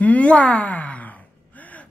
Waouh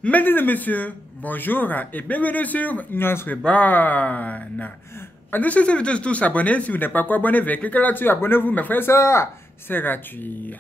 Mesdames et messieurs, bonjour et bienvenue sur Nyon Reborn. En dessous de cette vidéo, tous abonnés. Si vous n'êtes pas encore abonné, veuillez cliquer là-dessus. Abonnez-vous, mes frères et sœurs. C'est gratuit.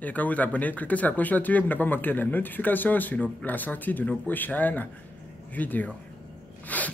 Et quand vous abonnez, cliquez sur la cloche là-dessus pour ne pas manquer les notifications sur la sortie de nos prochaines vidéos.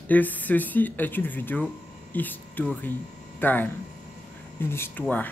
Et ceci est une vidéo history time. Une histoire.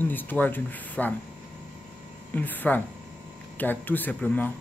Une histoire d'une femme. Une femme qui a tout simplement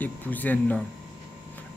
épousé un homme.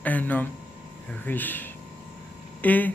Un homme riche. Et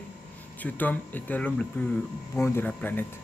cet homme était l'homme le plus bon de la planète.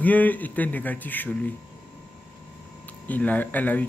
Rien était négatif chez lui. Il a, elle a eu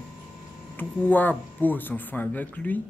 trois beaux enfants avec lui.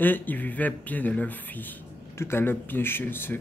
Et ils vivaient bien de leur vie. Tout allait bien chez eux.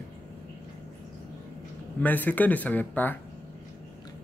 Mais ce qu'elle ne savait pas,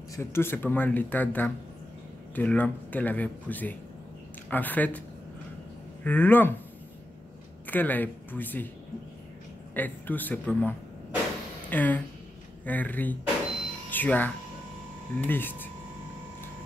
c'est tout simplement l'état d'âme l'homme qu'elle avait épousé. En fait, l'homme qu'elle a épousé est tout simplement un ritualiste.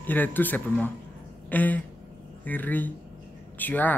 Il est tout simplement un ritualiste.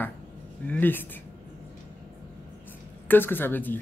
Qu'est-ce que ça veut dire?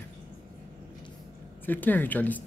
C'est qui un ritualiste?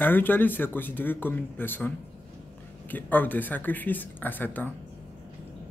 Un ritualiste est considéré comme une personne qui offre des sacrifices à Satan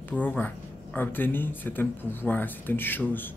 pour obtenir certains pouvoirs, certaines choses.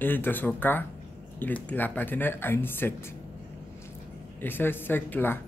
Et dans son cas, il, appartenait à une secte. Et cette secte-là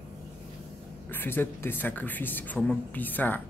faisait des sacrifices vraiment bizarres,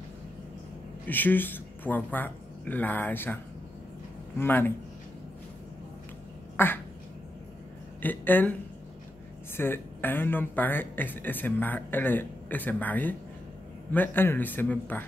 juste pour avoir l'argent. Money. Ah! Et elle, c'est un homme pareil, elle, elle s'est mariée, mais elle ne le sait même pas.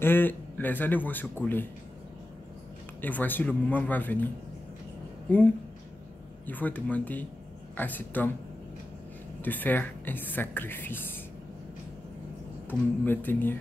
Et les années vont se couler. Et voici le moment va venir où il faut demander à cet homme de faire un sacrifice pour maintenir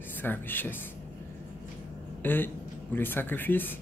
sa richesse. Et pour le sacrifice,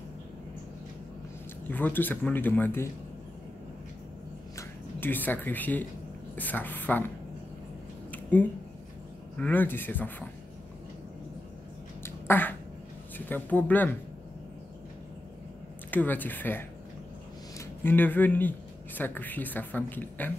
il faut tout simplement lui demander de sacrifier sa femme ou l'un de ses enfants. Ah, c'est un problème. Que va-t-il faire? Il ne veut ni sacrifier sa femme qu'il aime,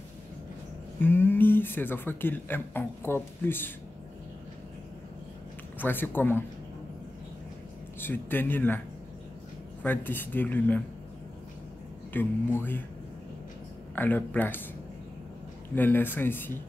ni ses enfants qu'il aime encore plus. Voici comment ce dernier-là va décider lui-même de mourir à leur place, les laissant ici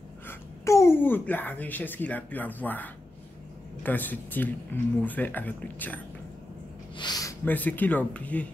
toute la richesse qu'il a pu avoir dans ce deal mauvais avec le diable. Mais ce qu'il a oublié,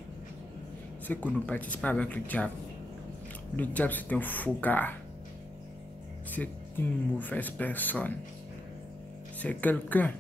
c'est qu'on ne baptise pas avec le diable. Le diable, c'est un faux gars. C'est une mauvaise personne. C'est quelqu'un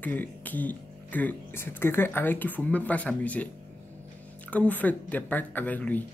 que, qui, que, c'est quelqu'un avec qui il ne faut même pas s'amuser. Quand vous faites des pactes avec lui,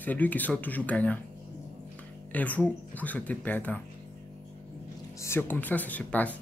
c'est lui qui sort toujours gagnant. Et vous, vous sortez perdant. C'est comme ça que ça se passe.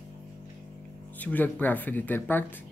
Si vous êtes prêt à faire de tels pactes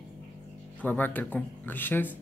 pour avoir quelconque richesse,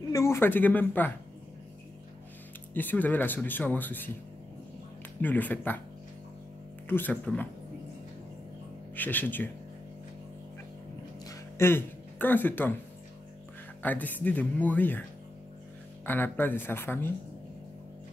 ne vous fatiguez même pas. Et si vous avez la solution à vos soucis, ne le faites pas. Tout simplement. Cherchez Dieu. Et quand cet homme a décidé de mourir à la place de sa famille,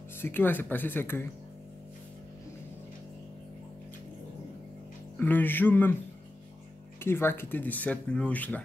ce qui va se passer, c'est que le jour même qu'il va quitter de cette loge-là,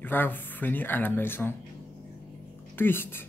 il va venir à la maison triste,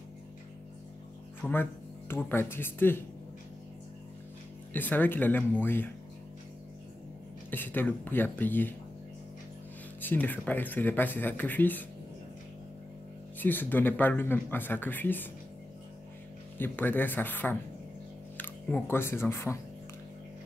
vraiment trop attristé. Il savait qu'il allait mourir. Et c'était le prix à payer. S'il ne fait pas, faisait pas ses sacrifices, s'il ne se donnait pas lui-même en sacrifice, il perdrait sa femme ou encore ses enfants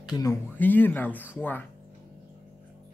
qui n'ont rien à voir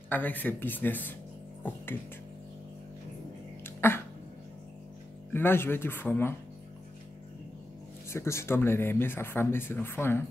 avec ses business occultes. Ah, là je vais dire vraiment, c'est que cet homme a aimé sa femme et ses enfants. Hein.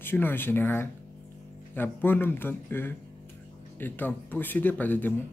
Sinon en général, il y a bon nombre d'entre eux étant possédés par des démons,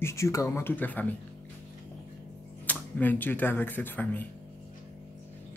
ils tuent carrément toute la famille. Mais Dieu était avec cette famille.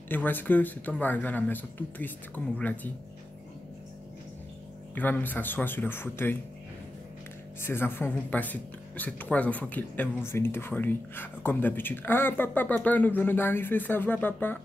Et voici que cet homme va arriver à la maison tout triste, comme on vous l'a dit. Il va même s'asseoir sur le fauteuil. Ses enfants vont passer, ces trois enfants qu'il aime vont venir des fois lui. Comme d'habitude. Ah, papa, papa, nous venons d'arriver, ça va, papa.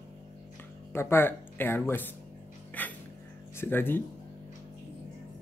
Papa est à l'ouest. C'est-à-dire,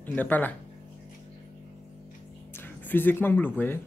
il n'est pas là. Physiquement, vous le voyez.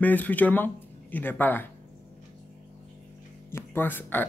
Mais spirituellement, il n'est pas là. Il pense à,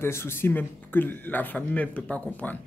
des soucis même que la famille ne peut pas comprendre.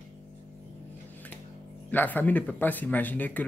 La famille ne peut pas s'imaginer que,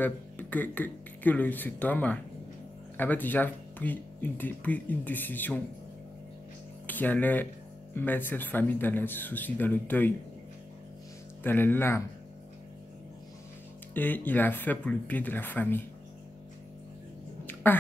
que, que, le, cet homme avait déjà pris une, pris une décision qui allait mettre cette famille dans les soucis, dans le deuil, dans les larmes. Et il a fait pour le bien de la famille. Ah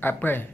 Après,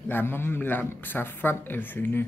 sa femme est venue.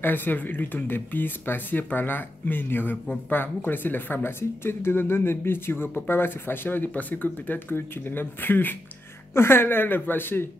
Elle lui donne des bises par-ci par-là, mais il ne répond pas. Vous connaissez les femmes là? Si tu te donnes des bises, tu ne réponds pas, elle va se fâcher, elle va dire que peut-être que tu ne l'aimes plus. elle, elle est fâchée.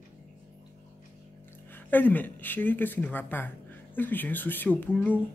Elle dit, mais chérie, qu'est-ce qui ne va pas? Est-ce que j'ai un souci au boulot?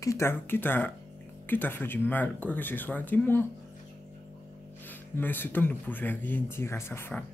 Qui t'a fait du mal, quoi que ce soit? Dis-moi. Mais cet homme ne pouvait rien dire à sa femme.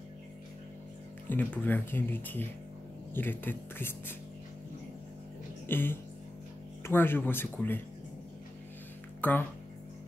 Il ne pouvait rien lui dire. Il était triste. Et trois jours vont s'écouler. Quand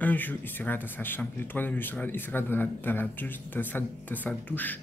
un jour il sera dans sa chambre, le troisième jour il sera, dans, la, douche, dans sa, sa, douche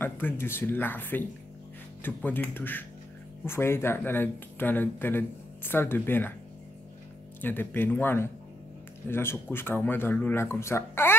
en train de se laver, de prendre une douche. Vous voyez dans, la, dans, la, salle de bain là, il y a des baignoires, non? Les gens se couchent carrément dans l'eau là comme ça. Ah!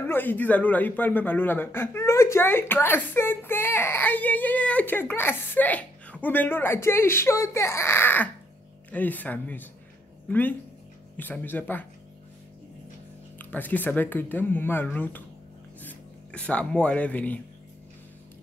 L'eau, ils disent à l'eau là, ils parlent même à l'eau là même. L'eau, tu es glacée, aïe aïe aïe, tu es glacée. Ou bien l'eau là, tu es chaude. Ah! Et il s'amuse. Lui, il s'amusait pas. Parce qu'il savait que d'un moment à l'autre, sa mort allait venir.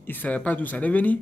Il savait pas d'où ça allait venir,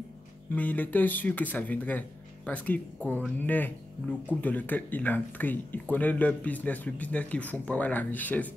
mais il était sûr que ça viendrait. Parce qu'il connaît le couple dans lequel il est entré. Il connaît leur business, le business qu'ils font pour avoir la richesse.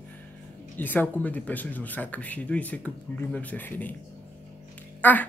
Il sait combien de personnes ils ont sacrifié. Donc il sait que pour lui-même c'est fini. Ah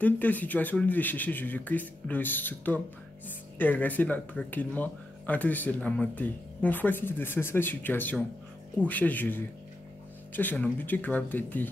Dans une telle situation, lui de chercher Jésus-Christ, le cet est resté là tranquillement en train de se lamenter. Mon frère, si es dans cette situation, cours cherche Jésus? Cherche un homme de Dieu qui va t'aider.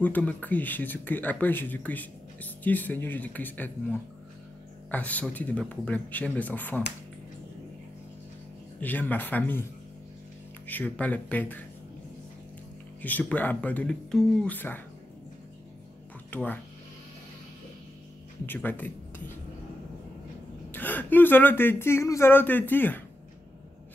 Ou tu me crie Jésus-Christ? Après Jésus-Christ, dis Seigneur Jésus-Christ, aide-moi à sortir de mes problèmes. J'aime mes enfants. J'aime ma famille. Je ne veux pas les perdre. Je suis prêt à abandonner tout ça pour toi. Dieu va te dire. Nous allons te dire, nous allons te dire.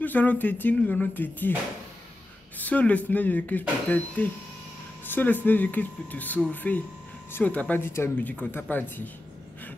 Nous allons te dire, nous allons te dire. Seul le Seigneur Jésus-Christ peut t'aider. Seul le Seigneur Jésus-Christ peut te sauver. Si on t'a pas dit, tu as me dit qu'on t'a pas dit.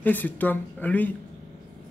Et cet homme, lui,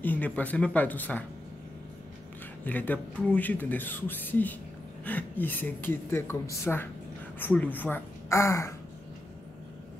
il ne pensait même pas à tout ça. Il était plongé dans des soucis. Il s'inquiétait comme ça. Faut le voir. Ah!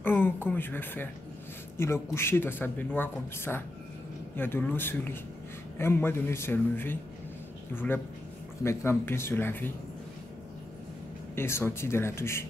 Oh, comment je vais faire? Il a couché dans sa baignoire comme ça. Il y a de l'eau sur lui. un moment donné, il s'est levé. Il voulait maintenant bien se laver et sortir de la douche.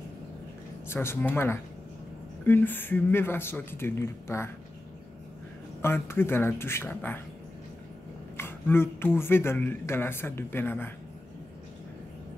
C'est à ce moment-là, une fumée va sortir de nulle part. Entrer dans la douche là-bas. Le trouver dans, dans la salle de bain là-bas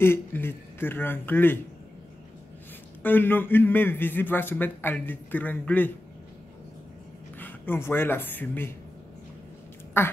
et l'étrangler. Un homme, une main visible va se mettre à l'étrangler. On voyait la fumée. Ah,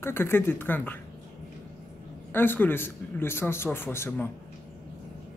quand quelqu'un t'étrangle, est-ce que le, sang sort forcément?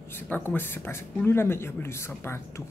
Je sais pas comment ça s'est passé. Pour lui là, mais il y avait le sang partout.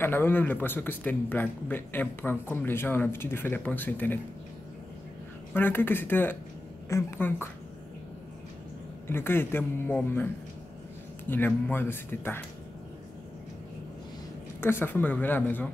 On avait même l'impression que c'était une blague, mais un prank, comme les gens ont l'habitude de faire des pranks sur Internet. On a cru que c'était un prank. Le gars était mort même. Il est mort dans cet état. Quand sa femme est revenue à la maison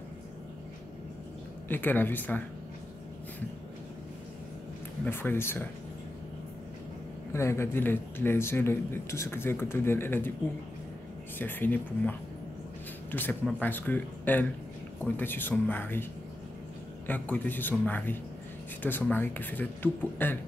et qu'elle a vu ça, mes frères et soeurs, elle a regardé les, les yeux, tout ce que c'est côté d'elle. Elle a dit, oh, c'est fini pour moi. Tout simplement parce que elle comptait sur son mari. Elle comptait sur son mari. C'était son mari qui faisait tout pour elle.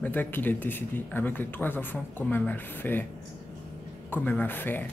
Maintenant qu'il est décidé avec les trois enfants, comment elle va faire? Comment elle va faire?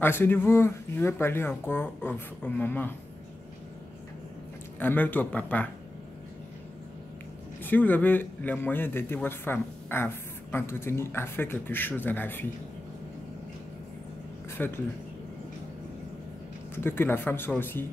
À ce niveau, je vais parler encore aux, aux mamans. Et même toi, papa. Si vous avez les moyens d'aider votre femme à entretenir, à faire quelque chose dans la vie, faites-le. Il faudrait que la femme soit aussi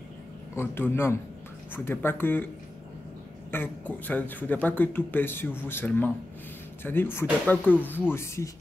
autonome. Il ne faudrait pas que faudrait pas que tout pèse sur vous seulement. C'est-à-dire, il ne faudrait pas que vous aussi,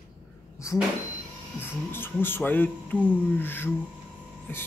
vous, vous, soyez toujours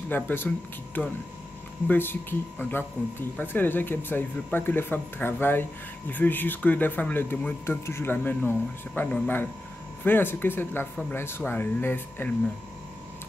la personne qui donne mais sur qui on doit compter. Parce a des gens qui aiment ça, ils ne veulent pas que les femmes travaillent, ils veulent juste que les femmes les demandent toujours la main. Non, c'est pas normal. Faites à ce que cette, la femme-là soit à l'aise elle-même.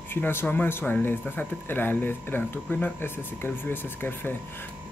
Financièrement, elle soit à l'aise. Dans sa tête, elle est à l'aise. Elle est entrepreneur, elle sait ce qu'elle veut, elle sait ce qu'elle fait.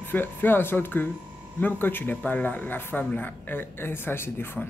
Fais, en sorte que, même quand tu n'es pas là, la femme-là, elle, elle sache se défendre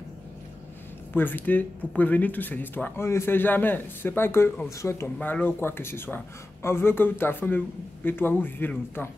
pour éviter, pour prévenir toutes ces histoires. On ne sait jamais. C'est pas que on souhaite ton malheur ou quoi que ce soit. On veut que ta femme et toi vous vivez longtemps.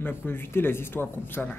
Mais pour éviter les histoires comme ça là,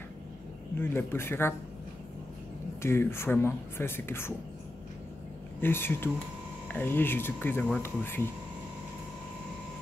nous il est préférable de vraiment faire ce qu'il faut. Et surtout, ayez Jésus-Christ dans votre vie.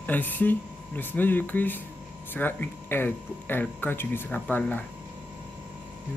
Ainsi, le Seigneur Jésus-Christ sera une aide pour elle quand tu ne seras pas là.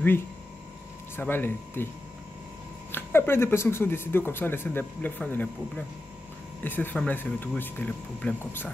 Oui, ça va l'aider. Il y a plein de personnes qui sont décidées comme ça, laissant les femmes dans les problèmes. Et cette femme-là s'est retrouvée aussi dans les problèmes comme ça.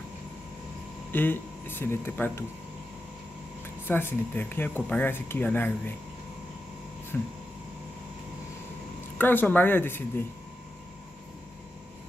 Et ce n'était pas tout. Ça, ce n'était rien comparé à ce qui allait arriver. Hum. Quand son mari est décédé,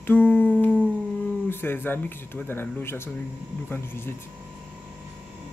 tous ses amis qui se trouvaient dans la loge sont venus nous rendre visite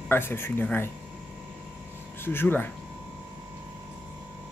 à ses funérailles. Ce jour-là,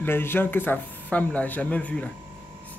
les gens que sa femme n'a jamais vu là,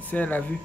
c'est elle a vu.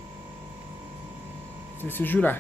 C'est ce jour-là.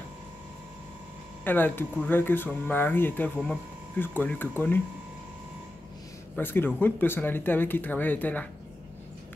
Elle a découvert que son mari était vraiment plus connu que connu. Parce que le haute personnalité avec qui il travaillait était là,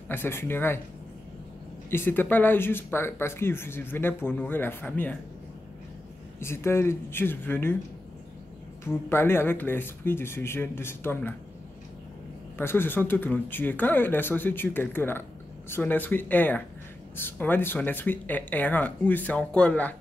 à ses funérailles. Il n'était pas là juste parce qu'il venait pour nourrir la famille. Hein. Il était juste venu pour parler avec l'esprit de ce jeune, de cet homme-là. Parce que ce sont eux qui l'ont tué. Quand les sorciers tuent quelqu'un là, son esprit erre. On va dire son esprit est errant, ou c'est encore là.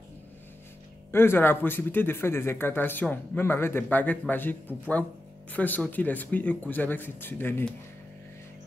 Eux ont la possibilité de faire des incantations, même avec des baguettes magiques, pour pouvoir faire sortir l'esprit et causer avec ce dernier.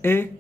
Et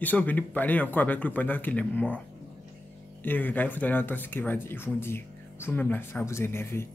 ils sont venus parler encore avec lui pendant qu'il est mort. Et regardez, vous allez entendre ce qu'il va dire. Ils vont dire, vous-même là, ça va vous énerver.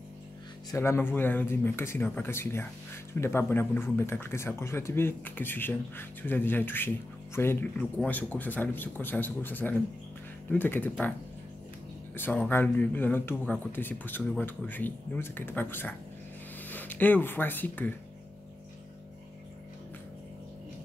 C'est là même vous allez dire, mais qu'est-ce qu'il n'y a pas, qu'est-ce qu'il y a? Si vous n'êtes pas abonné, abonnez-vous, mettez à cliquer sur la cloche, activez quelques sujets. Si vous avez déjà touché, vous voyez le courant se coupe, ça s'allume, se coupe, ça se coupe, ça s'allume. Ne vous inquiétez pas, ça aura lieu. Nous allons tout vous raconter ici pour sauver votre vie. Ne vous inquiétez pas pour ça. Et voici que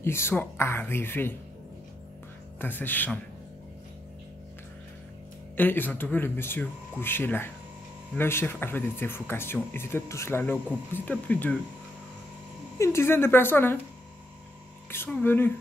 ils sont arrivés dans cette chambre. Et ils ont trouvé le monsieur couché là. Leur chef avait des invocations. Ils étaient tous là, leur groupe. Ils étaient plus de une dizaine de personnes hein, qui sont venus.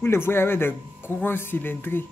Vous les voyez avec des gros cylindries.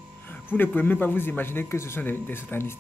Vous ne pouvez même pas vous imaginer que ce sont des, satanistes.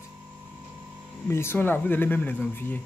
Mais ils sont là, vous allez même les envier.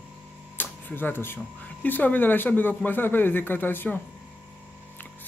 Faisons attention. Ils sont venus dans la chambre, ils ont commencé à faire des incantations.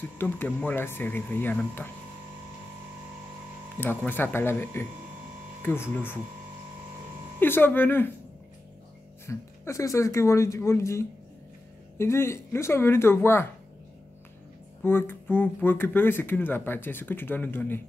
Cet homme qui est mort là s'est réveillé en même temps. Il a commencé à parler avec eux. Que voulez-vous? Ils sont venus. Est-ce que c'est ce qu'ils vont lui, dire Il dit, nous sommes venus te voir pour, pour, récupérer ce qui nous appartient, ce que tu dois nous donner.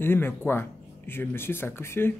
Il dit, mais quoi? Je me suis sacrifié.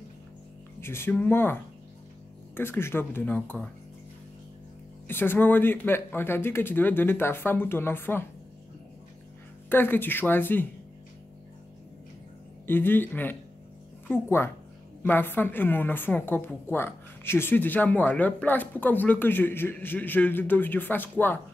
Je suis mort. Qu'est-ce que je dois vous donner encore? Et ce moment dit, mais on t'a dit que tu devais donner ta femme ou ton enfant. Qu'est-ce que tu choisis? Il dit, mais pourquoi? Ma femme et mon enfant encore, pourquoi? Je suis déjà mort à leur place. Pourquoi vous voulez que je, je, je, je, fasse quoi?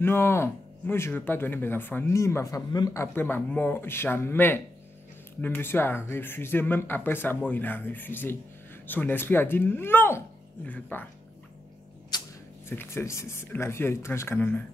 Non, moi je ne veux pas donner mes enfants, ni ma femme, même après ma mort, jamais. Le monsieur a refusé, même après sa mort, il a refusé. Son esprit a dit non, il ne veut pas. la vie est étrange quand même.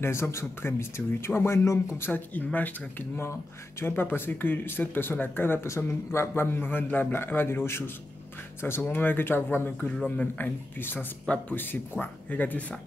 Les hommes sont très mystérieux. Tu vois, moi, un homme comme ça, il marche tranquillement. Tu ne vas pas penser que cette personne-là, quand la personne va, me rendre là, elle va dire autre chose. C'est à ce moment que tu vas voir même que l'homme a une puissance pas possible, quoi. Regardez ça.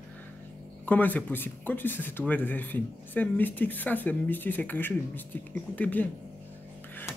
Comment c'est possible? Quand tu sais se trouver dans un film, c'est mystique. Ça, c'est mystique, c'est quelque chose de mystique. Écoutez bien.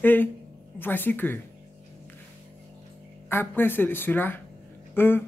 Et voici que, après cela, eux,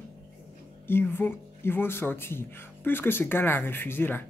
ils vont, ils vont sortir. Puisque ce gars-là a refusé, là,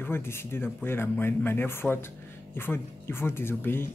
ils vont décider d'employer la manière forte ils vont, ils vont désobéir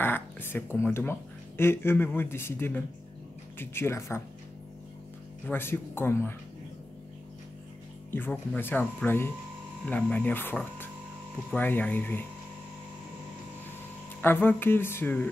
à ses commandements et eux-mêmes vont décider même de tuer la femme. Voici comment ils vont commencer à employer la manière forte pour pouvoir y arriver. Avant qu'ils se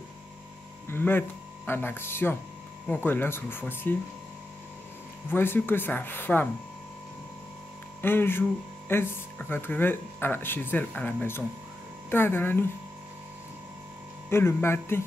mettent en action ou encore lancent l'offensive, voici que sa femme, un jour, elle rentrerait chez elle à la maison, tard dans la nuit. Et le matin,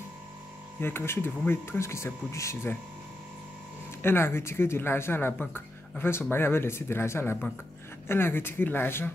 il y a quelque chose de vraiment étrange qui s'est produit chez elle. Elle a retiré de l'argent à la banque. Enfin, son mari avait laissé de l'argent à la banque. Elle a retiré l'argent.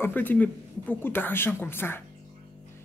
On peut dire, mais beaucoup d'argent comme ça.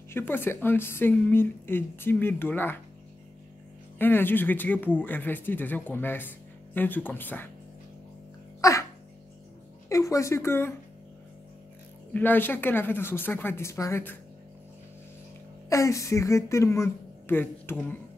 Je pense que c'est entre 5 000 et 10 000 dollars. Elle a juste retiré pour investir dans un commerce. Un truc comme ça. Et voici que l'argent qu'elle avait dans son sac va disparaître. Elle serait tellement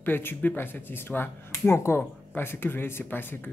perturbée par cette histoire. Ou encore parce que venait de se passer que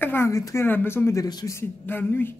elle va rentrer à la maison mais dans les soucis la nuit.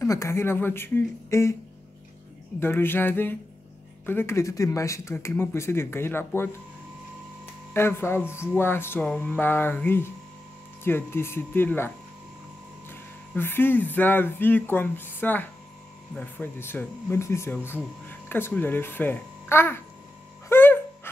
Elle va carrer la voiture et dans le jardin, peut-être qu'elle était marchée tranquillement pour essayer de gagner la porte, elle va voir son mari qui est décédé là. Vis-à-vis comme ça, mes frères et soeurs, même si c'est vous, qu'est-ce que vous allez faire? Ah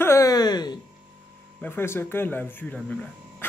Hey Mes frères et soeurs, quand elle a vu la même là,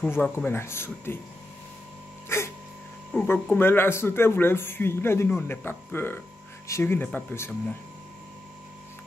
faut voir comment elle a sauté. Faut voir comment elle a sauté, elle voulait fuir. Il a dit non, n'aie pas peur. Chérie, n'aie pas peur, c'est moi.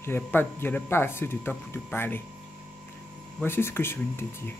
Je n'ai pas, pas assez de temps pour te parler. Voici ce que je viens de te dire.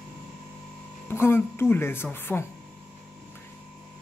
Prends tous les enfants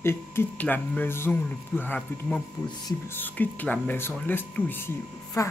et quitte la maison le plus rapidement possible. Quitte la maison, laisse tout ici. Va,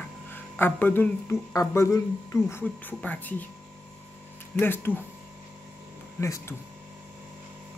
abandonne tout, abandonne tout. Faut, faut partir. Laisse tout. Laisse tout.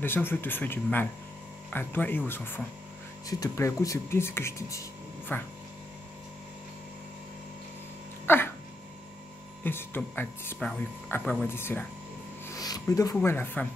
Les gens veulent te faire du mal à toi et aux enfants. S'il te plaît, écoute bien ce que je te dis. Va. Ah Et cet homme a disparu après avoir dit cela. Mais il faut voir la femme.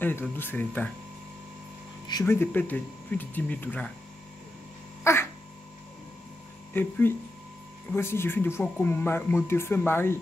Elle est dans douce état. Je vais perdre plus de 10 000 dollars. Ah Et puis, voici, je viens de voir comme mon, mon défunt mari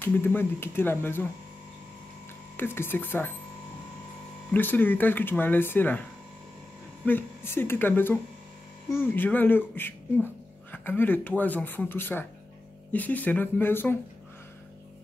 qui me demande de quitter la maison. Qu'est-ce que c'est que ça? Le seul héritage que tu m'as laissé là. Mais si il quitte la maison, où je vais aller où? Avec les trois enfants, tout ça. Ici, c'est notre maison.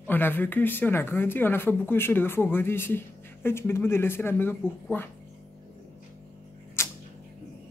On a vécu ici, on a grandi, on a fait beaucoup de choses, les enfants ont grandi ici. Et tu me demandes de laisser la maison, pourquoi?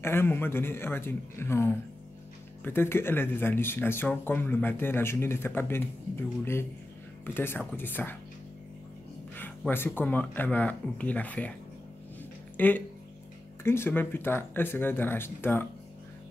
À un moment donné, elle va dire non. Peut-être qu'elle a des hallucinations, comme le matin, la journée ne s'est pas bien déroulée. Peut-être c'est à cause de ça. Voici comment elle va oublier l'affaire. Et une semaine plus tard, elle serait dans, dans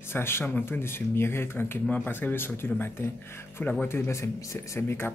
sa chambre en train de se mirer tranquillement parce qu'elle veut sortir le matin. Il faut la voir tellement ses, ses make-up,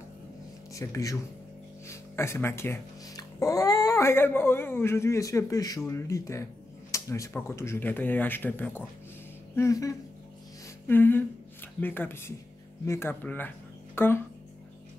ses bijoux. Elle se maquille. Oh, regarde-moi, aujourd'hui je suis un peu jolie. Non, je ne sais pas tout joli. Attends, il a acheté un peu encore. Mm -hmm. Make-up ici, make-up là. Quand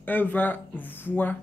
elle va voir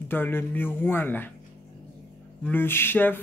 dans le miroir là, le chef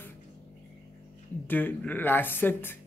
de la secte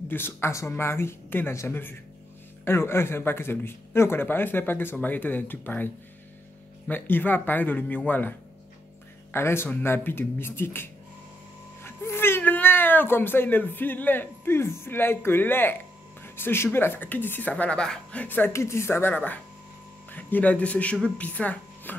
de, à son mari qu'elle n'a jamais vu. Elle ne sait pas que c'est lui. Elle ne connaît pas, elle ne sait pas que son mari était dans un truc pareil. Mais il va apparaître dans le miroir là, avec son habit de mystique. Comme ça, il est vilain, plus vilain que l'air. Ses cheveux là, ça quitte ici, ça va là-bas. Ça quitte ici, ça va là-bas. Il a de ses cheveux bizarres.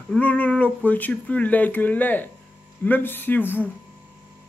Lolo, pointu plus laid que laid. Même si vous,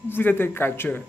vous êtes un catcheur,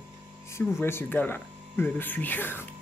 si vous voyez ce gars-là, vous allez fuir.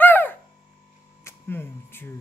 Ah! Mon Dieu.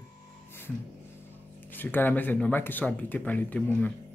Ce gars-là, c'est normal qu'il soit habité par le démon même.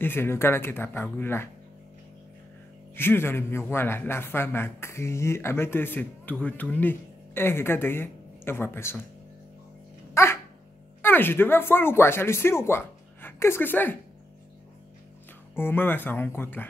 Et c'est le gars-là qui est apparu là. Juste dans le miroir là, la femme a crié, a mettre s'est retournée. Elle regarde derrière, elle voit personne. Ah, mais je deviens folle ou quoi? J'hallucine ou quoi? Qu'est-ce que c'est? Au moment où elle se rencontre là,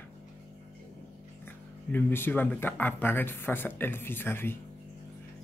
le monsieur va maintenant apparaître face à elle vis-à-vis.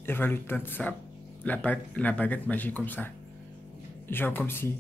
Elle va lui tendre la, la baguette magique comme ça. Genre comme si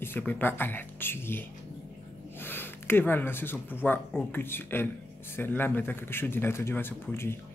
il se prépare à la tuer. Va lancer son pouvoir occulte sur elle. c'est là maintenant quelque chose d'inattendu va se produire.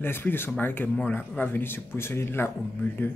L'esprit de son mari qui est mort là va venir se positionner là au milieu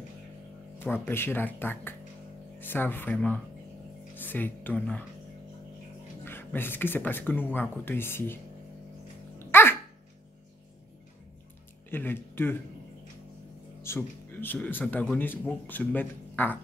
pour empêcher l'attaque. Ça vraiment, c'est étonnant. Mais c'est ce qui s'est passé que nous vous racontons ici. Ah Et les deux antagonistes vont se mettre à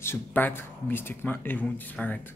se battre mystiquement et vont disparaître.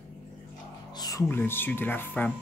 Sous yeux de la femme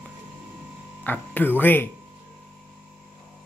apeurée.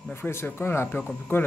Mes frères et quand on a peur, quand on,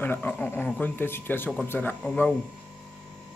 on, rencontre une telle situation comme ça, là, on va où?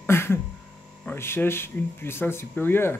On cherche une puissance supérieure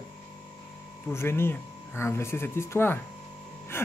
pour venir renverser cette histoire.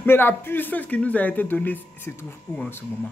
Mais la puissance qui nous a été donnée se trouve où en ce moment?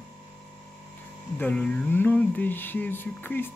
Dans le nom de Jésus-Christ.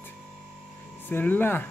C'est là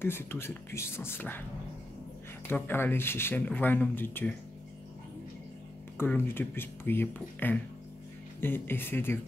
que c'est toute cette puissance-là. Donc, elle va aller chercher, voir un homme de Dieu. Que l'homme de Dieu puisse prier pour elle. Et essayer de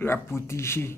la protéger.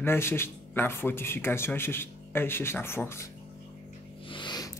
Là, elle cherche la fortification, elle cherche, elle cherche la force.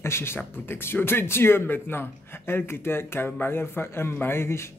Elle cherche la protection de Dieu maintenant. Elle qui était un mari riche,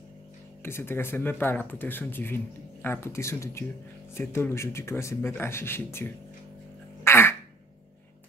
qui s'intéressait même pas à la protection divine, à la protection de Dieu. C'est elle aujourd'hui qui va se mettre à chercher Dieu. Ah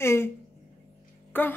Et quand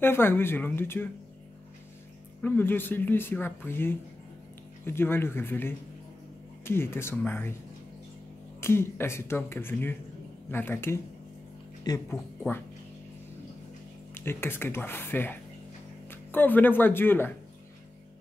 elle va arriver sur l'homme de Dieu, l'homme de Dieu, c'est lui qui va prier. Et Dieu va lui révéler qui était son mari. Qui est cet homme qui est venu l'attaquer et pourquoi? Et qu'est-ce qu'elle doit faire? Quand vous venez voir Dieu là,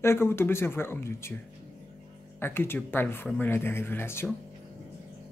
et que vous tombez sur un vrai homme de Dieu, à qui Dieu parle vraiment, a des révélations,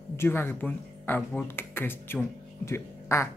Dieu va répondre à votre question de A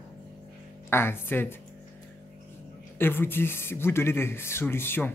à Z. Et vous, dit, vous donner des solutions.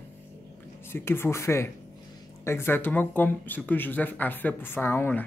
Ce qu'il faut faire. Exactement comme ce que Joseph a fait pour Pharaon là.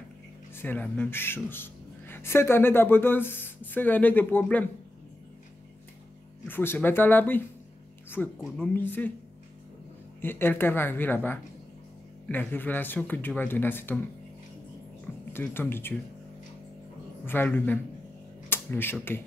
C'est la même chose. Cette année d'abondance, cette année de problèmes. Il faut se mettre à l'abri. Il faut économiser. Et elle, quand va arriver là-bas, la révélation que Dieu va donner à cet homme, cet homme de Dieu, va lui-même le choquer.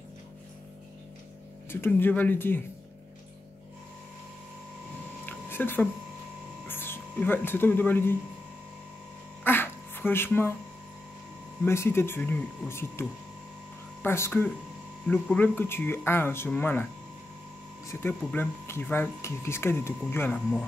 De Dieu va lui dire, cette femme, cet homme de lui dire, ah, franchement, merci d'être venu aussitôt. Parce que le problème que tu as en ce moment-là, c'est un problème qui, va, qui risquait de te conduire à la mort.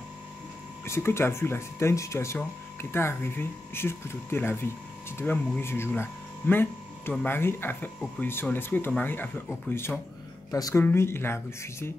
Ce que tu as vu là, c'était une situation qui t'est arrivée juste pour te la vie. Tu devais mourir ce jour-là. Mais ton mari a fait opposition. L'esprit de ton mari a fait opposition parce que lui, il a refusé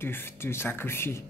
de te sacrifier.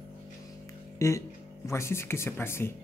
Et voici ce qui s'est passé.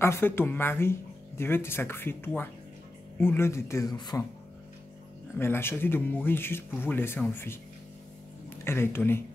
En fait, ton mari devait te sacrifier toi ou l'un de tes enfants. Mais elle a choisi de mourir juste pour vous laisser en vie. Elle est étonnée.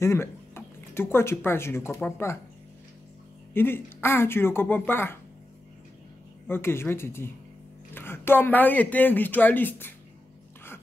Elle dit, mais de quoi tu parles? Je ne comprends pas. Il dit, ah, tu ne comprends pas. Ok, je vais te dire. Ton mari était un ritualiste.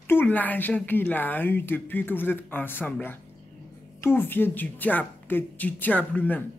Tout l'argent qu'il a eu depuis que vous êtes ensemble, tout vient du diable, du diable lui-même.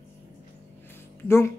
Donc,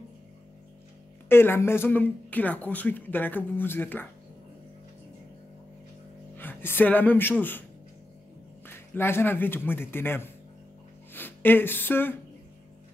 et la maison même qu'il a construite dans laquelle vous êtes là, c'est la même chose. L'argent vient du monde des ténèbres. Et ceux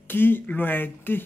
qui l'ont aidé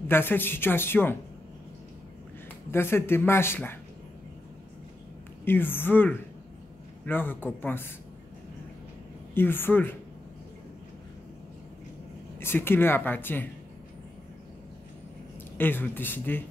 dans cette situation, dans cette démarche-là, ils veulent leur récompense. Ils veulent ce qui leur appartient. Et ils ont décidé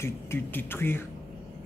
de, de détruire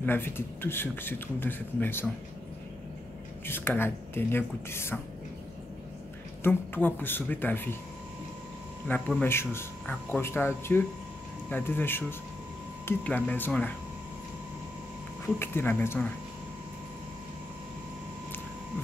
la vie de tous ceux qui se trouvent dans cette maison jusqu'à la dernière goutte de sang. Donc toi, pour sauver ta vie, la première chose, accroche-toi à Dieu. La deuxième chose, quitte la maison là. Il faut quitter la maison là.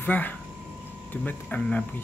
Va te mettre en abri.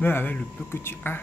Même avec le peu que tu as,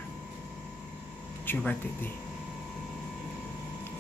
Dieu va t'aider.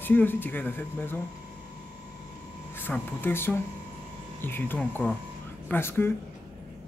Sinon, si tu restes dans cette maison, sans protection, ils viendront encore. Parce que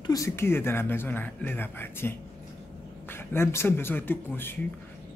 tout ce qui est dans la maison là, les appartient. cette maison a été conçue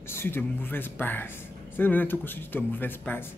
sur de mauvaises bases. Cette maison a été conçue sur de mauvaises bases.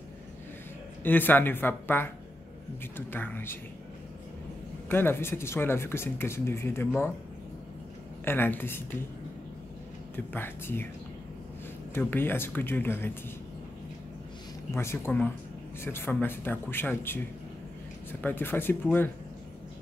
Et ça ne va pas du tout arranger. Quand elle a vu cette histoire, elle a vu que c'est une question de vie et de mort. Elle a décidé de partir, d'obéir à ce que Dieu lui avait dit. Voici comment cette femme-là s'est accouchée à Dieu. Ça n'a pas été facile pour elle,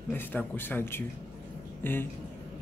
mais elle s'est à Dieu. Et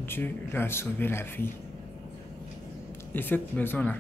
Dieu lui a sauvé la vie. Et cette maison-là,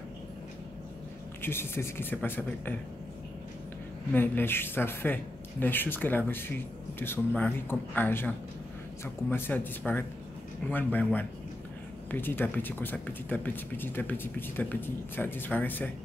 Dieu sait ce qui s'est passé avec elle. Mais les affaires, les choses qu'elle a reçues de son mari comme argent, ça a commencé à disparaître one by one. Petit à petit, comme ça, petit à petit, petit à petit, petit à petit, ça disparaissait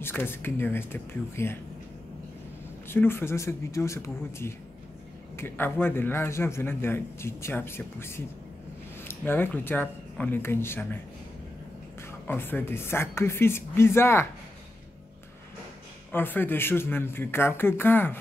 jusqu'à ce qu'il ne restait plus rien. Si nous faisons cette vidéo, c'est pour vous dire que avoir de l'argent venant du diable, c'est possible. Mais avec le diable, on ne gagne jamais. On fait des sacrifices bizarres. On fait des choses même plus graves que graves.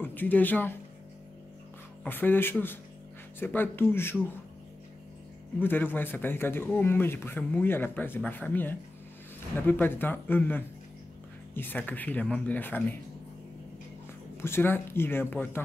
Au-dessus des gens. On fait des choses. C'est pas toujours. Vous allez voir un satanique qui a dit Oh, moi, je préfère mourir à la place de ma famille. Hein. La plupart du temps, eux-mêmes, ils sacrifient les membres de la famille. Pour cela, il est important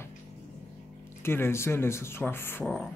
que les uns les autres soient forts.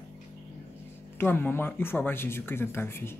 Toi, maman, il faut avoir Jésus-Christ dans ta vie.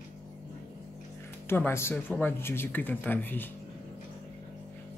Toi, ma soeur, il faut avoir Jésus-Christ dans ta vie.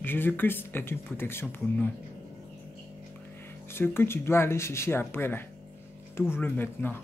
Jésus-Christ est une protection pour nous. Ce que tu dois aller chercher après, là, trouve-le maintenant,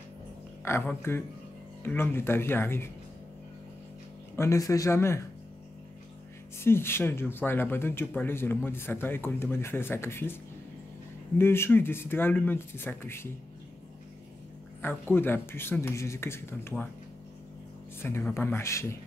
avant que l'homme de ta vie arrive. On ne sait jamais. S'il change de voie, il abandonne Dieu pour aller le monde de Satan et qu'on lui demande de faire le sacrifice, le jour il décidera lui-même de te sacrifier. À cause de la puissance de Jésus-Christ qui est en toi, ça ne va pas marcher.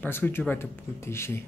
Parce que Dieu va te protéger.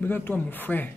Maintenant, toi, mon frère,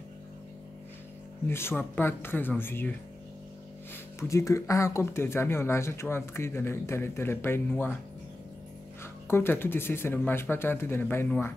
ne sois pas très envieux. Pour dire que, ah, comme tes amis ont l'argent, tu vas entrer dans les, dans les, bails noirs. Comme tu as tout essayé, ça ne marche pas, tu vas entrer dans les bails noirs.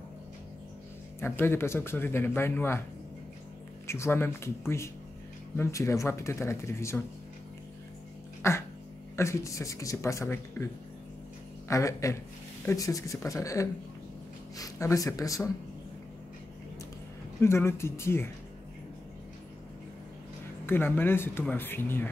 Il y a plein de personnes qui sont dans les bails noirs. Tu vois même qu'ils prient. Même tu les vois peut-être à la télévision. Ah, est-ce que tu sais ce qui se passe avec eux? Avec elles Est-ce que tu sais ce qui se passe avec elles Avec ces personnes? Nous allons te dire que la maladie se tombe à finir.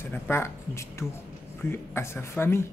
Ce n'est pas du tout plus à sa famille.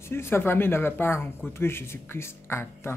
Si sa famille n'avait pas rencontré Jésus-Christ à temps,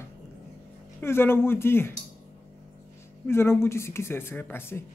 nous allons vous dire, nous allons vous dire ce qui se serait passé.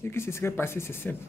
Ce qui se serait passé, c'est simple.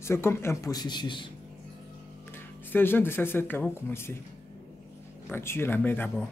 C'est comme un processus. Ces gens de cette secte vont commencer par tuer la mère d'abord.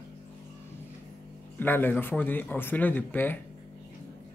Là, les enfants vont devenir orphelins de père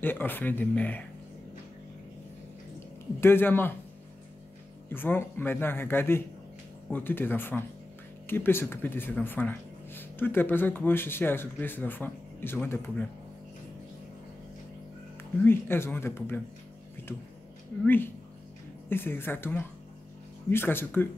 et orphelins de mère. Deuxièmement, ils vont maintenant regarder autour des enfants. Qui peut s'occuper de ces enfants-là? Toutes les personnes qui vont chercher à s'occuper de ces enfants, ils auront des problèmes. Oui, elles auront des problèmes, plutôt. Oui. Et c'est exactement. Jusqu'à ce que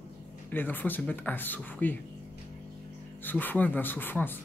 les enfants se mettent à souffrir. Souffrance dans souffrance.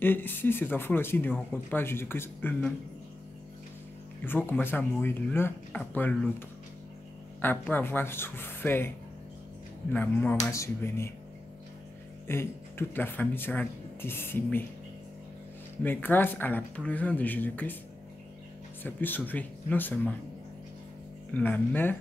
Et si ces enfants aussi ne rencontrent pas Jésus-Christ eux-mêmes, ils vont commencer à mourir l'un après l'autre. Après avoir souffert, la mort va survenir. Et toute la famille sera décimée. Mais grâce à la présence de Jésus-Christ, ça peut sauver non seulement la mère,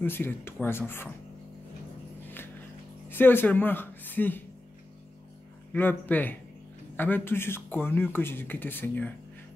mais aussi les trois enfants. C'est seulement si leur père avait tout juste connu que Jésus-Christ est Seigneur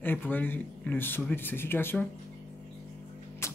et pouvait le sauver de cette situation,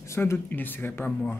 sans doute il ne serait pas mort.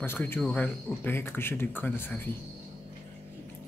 Parce que Dieu aurait opéré quelque chose de grand dans sa vie.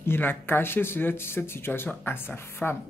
Il a caché cette, cette situation à sa femme.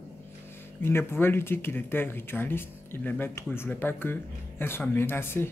Il ne pouvait lui dire qu'il était ritualiste il l'aimait trop, il ne voulait pas qu'elle soit menacée.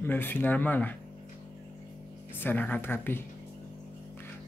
Mais finalement, là, ça l'a rattrapé.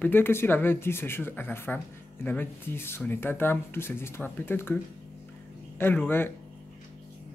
Peut-être que s'il avait dit ces choses à sa femme, il avait dit son état d'âme, toutes ces histoires, peut-être que elle aurait,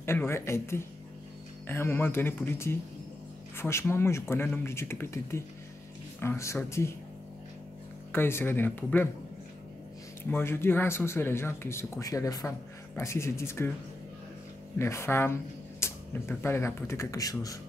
elle aurait aidé à un moment donné pour lui dire, franchement, moi je connais un homme de Dieu qui peut t'aider en sortie quand il serait dans les problèmes. Je dis rares sont les gens qui se confient à les femmes parce qu'ils se disent que les femmes ne peuvent pas les apporter quelque chose.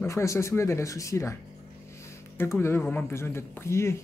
Mais frère, si vous êtes dans des soucis là, et que vous avez vraiment besoin d'être prié,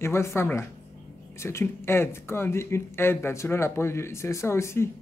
et votre femme là, c'est une aide. Quand on dit une aide, selon la parole de Dieu, c'est ça aussi.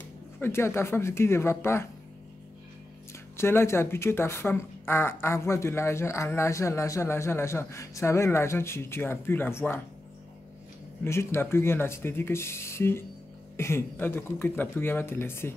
Il faut dire à ta femme ce qui ne va pas. Tu es là, tu as habitué ta femme à avoir de l'argent, à l'argent, l'argent, l'argent, l'argent. C'est avec l'argent que tu, tu as pu l'avoir. Le jour tu n'as plus rien là, tu te dis que si elle te que tu n'as plus rien, elle va te laisser.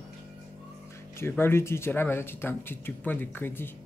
Tu ne vas pas lui dire, tu es là, tu, tu, tu prends du crédit.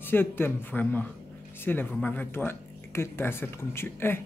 Si elle t'aime vraiment, si elle est vraiment avec toi, qu'elle t'accepte comme tu es,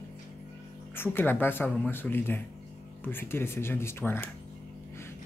il faut que la base soit vraiment solide hein, pour éviter de ces genre d'histoire-là.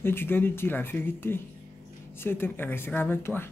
Et tu dois lui dire la vérité. Si elle restera avec toi.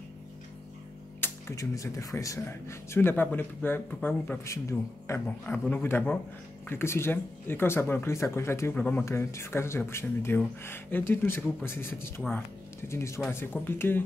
Que tu nous aides, frères et. Si vous n'êtes pas abonné, préparez-vous pour la prochaine vidéo. Bon, abonnez-vous d'abord. Cliquez sur j'aime. Et quand vous abonnez, cliquez sur la cloche pour ne pas manquer la notification sur la prochaine vidéo. Et dites-nous ce que vous pensez de cette histoire. C'est une histoire assez compliquée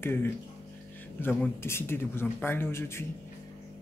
que nous avons décidé de vous en parler aujourd'hui.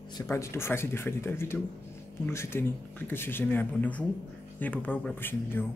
C'est pas du tout facile de faire de telles vidéos. Pour nous soutenir, cliquez sur j'aime abonnez-vous. Et préparez-vous pour la prochaine vidéo.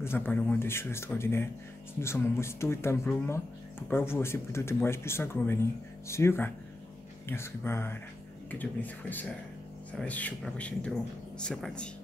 Nous en parlerons des choses extraordinaires. Nous sommes en mode storytime pour le moment. Préparez-vous aussi pour d'autres témoignages puissants que revenir sur Voilà. Que Dieu bénisse, frère Ça va être chaud pour la prochaine vidéo. C'est parti.